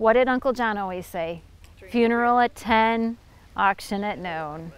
What did Uncle John always say? Funeral at 10, auction at noon.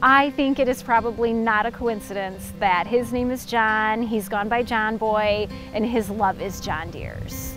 I think it is probably not a coincidence that his name is John, he's gone by John Boy, and his love is John Deere's.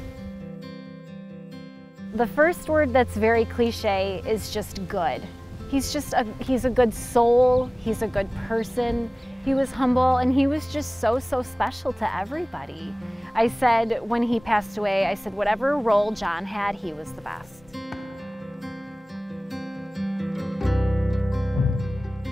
The first word that's very cliche is just good. He's just a, he's a good soul, he's a good person, he was humble, and he was just so, so special to everybody. I said when he passed away, I said whatever role John had, he was the best.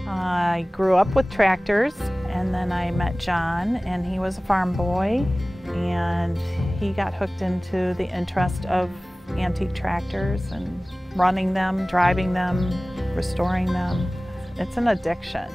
I grew up with tractors and then I met John and he was a farm boy and he got hooked into the interest of antique tractors and running them, driving them, restoring them. It's an addiction.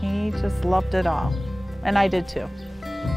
He just loved it all and I did too.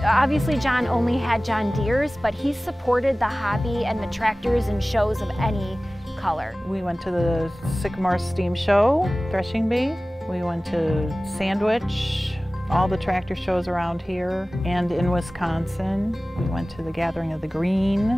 Obviously John only had John Deere's, but he supported the hobby and the tractors and shows of any color. We went to the Sycamore Steam Show, Threshing Bee, we went to Sandwich, all the tractor shows around here, and in Wisconsin. We went to the Gathering of the Green,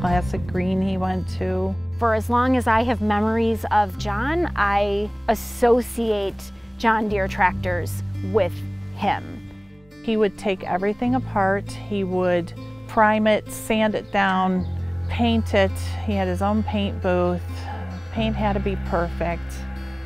Classic Green he went to. For as long as I have memories of John, I associate John Deere tractors with him. He would take everything apart, he would prime it, sand it down, paint it. He had his own paint booth. Paint had to be perfect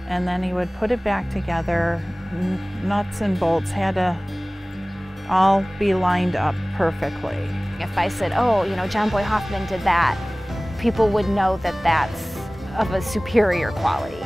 and then he would put it back together. Nuts and bolts had to all be lined up perfectly. If I said, oh, you know, John Boy Hoffman did that, people would know that that's of a superior quality.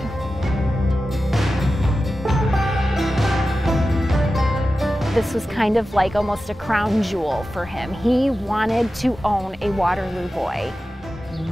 This was kind of like almost a crown jewel for him. He wanted to own a Waterloo boy.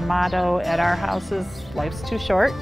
Motto at our house is life's too short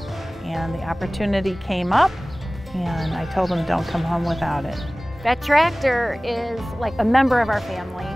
and the opportunity came up and I told them don't come home without it. That tractor is like a member of our family.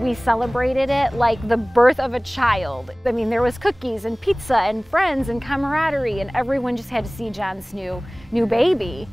We celebrated it like the birth of a child. I mean, there was cookies and pizza and friends and camaraderie and everyone just had to see John's new, new baby.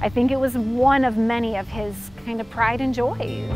I think it was one of many of his kind of pride and joys.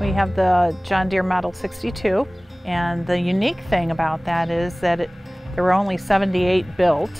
We have the John Deere Model 62 and the unique thing about that is that it, there were only 78 built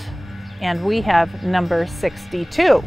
and we have number 62.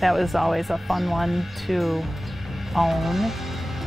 That was always a fun one to own.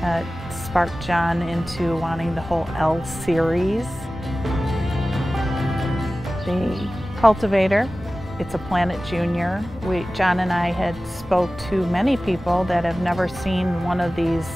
It sparked John into wanting the whole L series. The cultivator, it's a Planet Junior. We, John and I had spoke to many people that have never seen one of these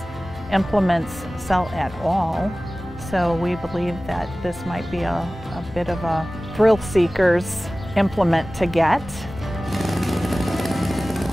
implements sell at all. So we believe that this might be a, a bit of a thrill seeker's implement to get.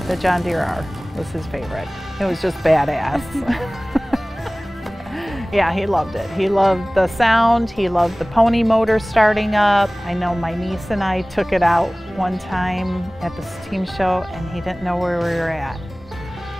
The John Deere R was his favorite. It was just badass. yeah, he loved it. He loved the sound. He loved the pony motor starting up. I know my niece and I took it out one time at the steam show and he didn't know where we were at.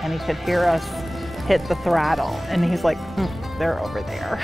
And he could hear us hit the throttle and he's like, hmm they're over there.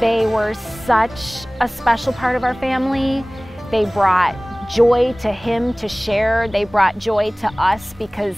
they were such a special part of our family. They brought joy to him to share. They brought joy to us because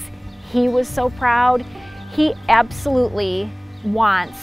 he was so proud. He absolutely wants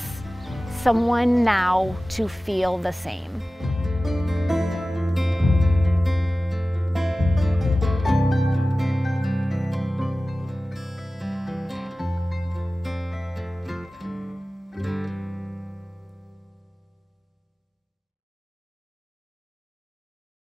someone now to feel the same.